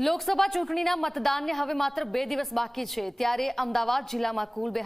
લોકસભા ચૂંટણીના મતદાનને હવે માત્ર બે દિવસ બાકી છે, ત્યારે અમદાવાદ જિલ્લામાં કુલ બે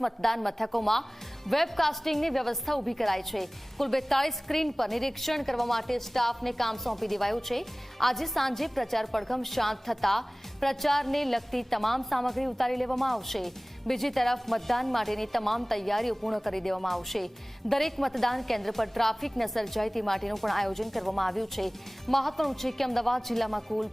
મતદાન મથકોમાં વેબકાસ્ટિંગની વ્યવસ્થા ઊભી કરાઈ છે. કુલ બેતાળીસ સ્ક્રીન પર નિરીક્ષણ કરવા માટે સ્ટાફને કામ સોંપી દેવાયું છે. આજે સાંજે પ્રચાર પડઘમ શાંત થતા પ્રચારને લગતી તમામ સામગ્રી ઉતારી લેવામાં આવશે. બીજી તરફ મતદાન માટેની તમામ તૈયારીઓ પૂર્ણ કરી દેવામાં આવશે. દરેક મતદાન કેન્દ્ર પર ટ્રાફિક ન સર્જાય તે માટેનું પણ આયોજન કરવામાં આવ્યું છે. મહત્વનું છે કે અમદાવાદ જિલ્લામાં કુલ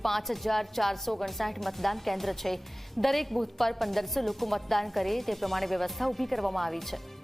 પાંચ હજાર ચારસો ઓગણસાઠ મતદાન કેન્દ્ર છે. દરેક બૂથ પર પંદરસો લોકો મતદાન કરે તે પ્રમાણે વ્યવસ્થા ઊભી કરવામાં આવી છે.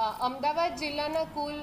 અમદાવાદ જિલ્લાના કુલ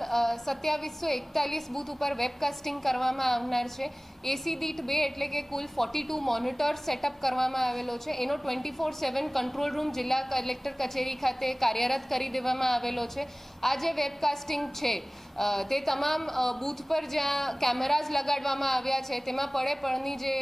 સત્યાવીસો એકતાલીસ બૂથ ઉપર વેબકાસ્ટિંગ કરવામાં આવનાર છે. એસી દીઠ બે એટલે કે કુલ ફોર્ટી ટુ મોનિટર સેટઅપ કરવામાં આવેલો છે. એનો twenty four seven control room જિલ્લા કલેક્ટર કચેરી ખાતે કાર્યરત કરી દેવામાં આવેલો છે. આ જે વેબકાસ્ટિંગ છે તે તમામ બૂથ પર જ્યાં કેમેરાઝ લગાડવામાં આવ્યા છે, તેમાં પડે પડની જે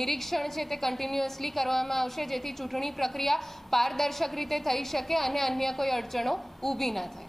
નિરીક્ષણ છે તે કન્ટિન્યુઅસલી કરવામાં આવશે, જેથી ચૂંટણી પ્રક્રિયા પારદર્શક રીતે થઈ શકે અને અન્ય કોઈ અડચણો ઊભી ના થાય.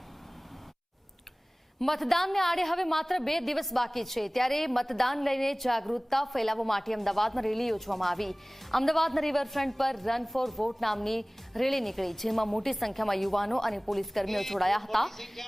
મતદાનને આડે હવે માત્ર બે દિવસ બાકી છે. ત્યારે મતદાન લઈને જાગૃતતા ફેલાવવા માટે અમદાવાદમાં રેલી યોજવામાં આવી. અમદાવાદના રિવરફ્રન્ટ પર રન ફોર વોટ નામની રેલી નીકળી, જેમાં મોટી સંખ્યામાં યુવાનો અને પોલીસ કર્મીઓ જોડાયા હતા.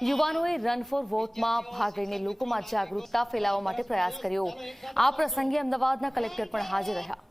યુવાનોએ રન ફોર વોટમાં ભાગ લઈને લોકોમાં જાગૃતતા ફેલાવવા માટે પ્રયાસ કર્યો. આ પ્રસંગે અમદાવાદના કલેક્ટર પણ હાજર રહ્યા.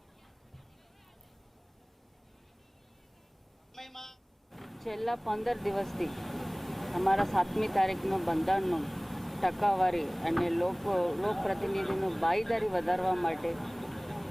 છેલ્લા પંદર દિવસથી અમારા સાતમી તારીખનું બંધારણનું ટકાવારી અને લોક, લોકપ્રતિનિધિનું ભાગીદારી વધારવા માટે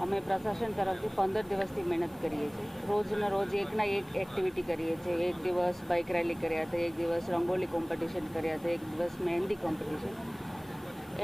અમે પ્રશાસન તરફથી પંદર દિવસથી મહેનત કરીએ છીએ. રોજના રોજ એકના એક એક્ટિવિટી કરીએ છીએ. એક દિવસ બાઇક રેલી કર્યા હતા, એક દિવસ રંગોલી કોમ્પિટિશન કર્યા હતા, એક દિવસ મહેંદી કોમ્પિટિશન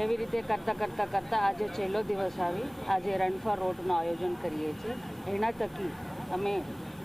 એવી રીતે કરતાં કરતાં કરતાં આજે છેલ્લો દિવસ આવી. આજે રન ફોર રોડનું આયોજન કરીએ છીએ. એના થકી અમે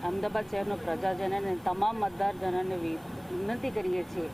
અમદાવાદ શહેરનો પ્રજાજન અને તમામ મતદારજનોને વિનંતી કરીએ છીએ,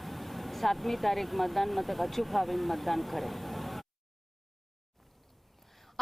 સાતમી તારીખ મતદાન મથક અચૂક આવીને મતદાન કરે.